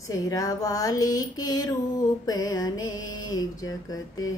शेरा वाली के रूप अनेक जगते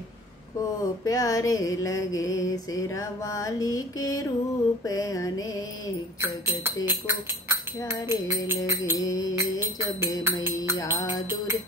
को प्यारे लगे। शेरा वाली के रूप अनेक जगते को प्यारे लगे। जब मैया दूर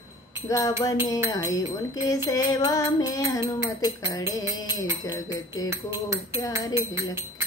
गावने आई, उनके सेवा में हनुमत खड़े। जगत को प्यारे लगे।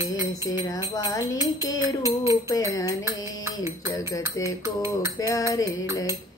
शेरा वाली के रूप अनेक जगत को प्यारे लगे।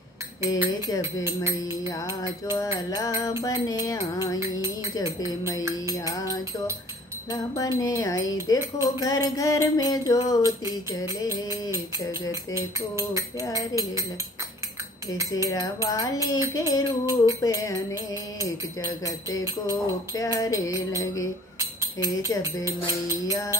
हे जब मैया ज्वाला बने आई, जब मैया ज्वाला बने आई, देखो घर घर में ज्योति जले, जगत को प्यारे लगे। शेरा वाली के रूप अनेक जगत को प्यारे लगे। हे जबे मैया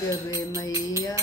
जबे मैया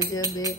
जबे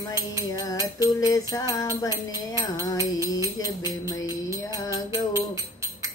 मैया, तुलसा बने आई, जबे मैया गौ,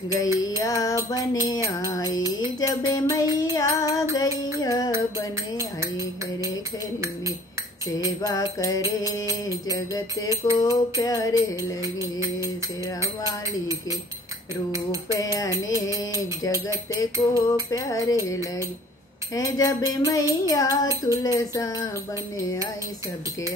गैया बने आई, जबे मैया गैया बने आई घरे घरे में सेवा करे, जगत को प्यारे लगे। तेरा वाली के रूप अनेक, जगत को प्यारे लगे। है जब मैया तुलसा बने आई सबके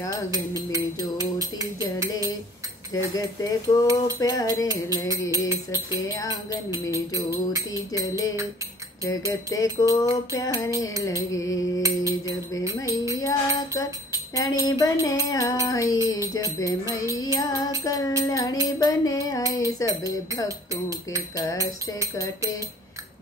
आँगन में ज्योति जले। जगत को प्यारे लगे, सबके आँगन में ज्योति जले। जगत को प्यारे लगे, जब मैया कल्याणी बने आई जब मैया कल्याणी बने आई सब भक्तों के कष्ट कटे।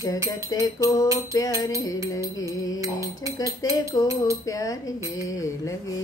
जगत को प्यारे लगे, जगत को प्यारे लगे।